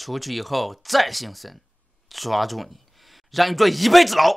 出去以后再姓沈，抓住你，让你坐一辈子牢。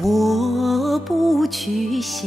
我不去想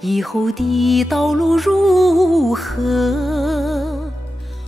以后的道路如何，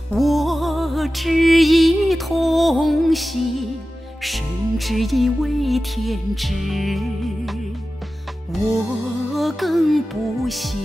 我只以同行，甚至以为天知。我更不想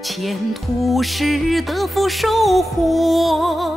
前途是得福收获，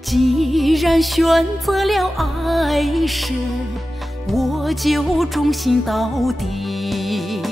既然选择了爱神。我就忠心到底，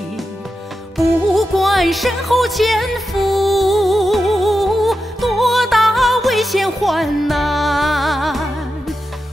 不管身后前夫多大危险患难，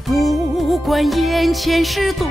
不管眼前是多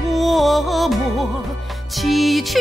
么崎岖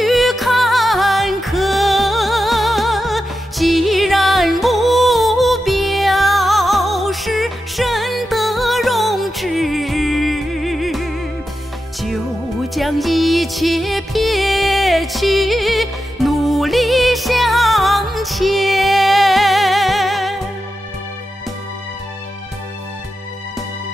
一切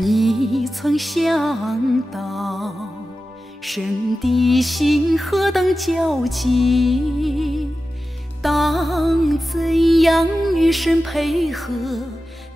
你曾想到神的心何等焦急？当怎样与神配合，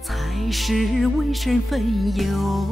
才是为神分忧？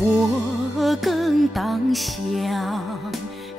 我更当想，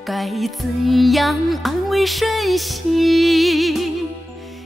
该怎样安慰身心？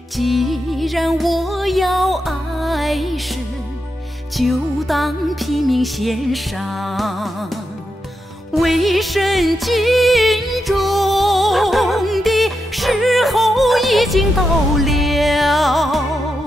既然我要爱神。就当拼命献上，为神尽忠的时候已经到了，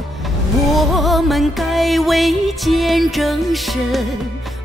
我们该为见证神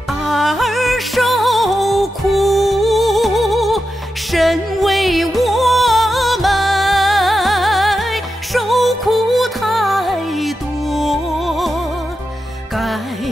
而受苦，神为我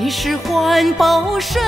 是环保深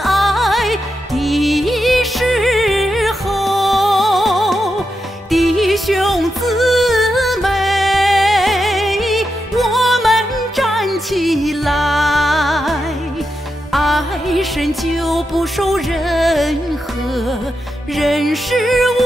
爱的时候，弟兄姊妹，我们站起来，爱神就不受任何人事物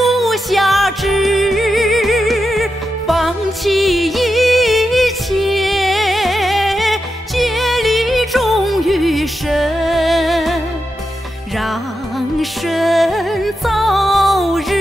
神，让神早日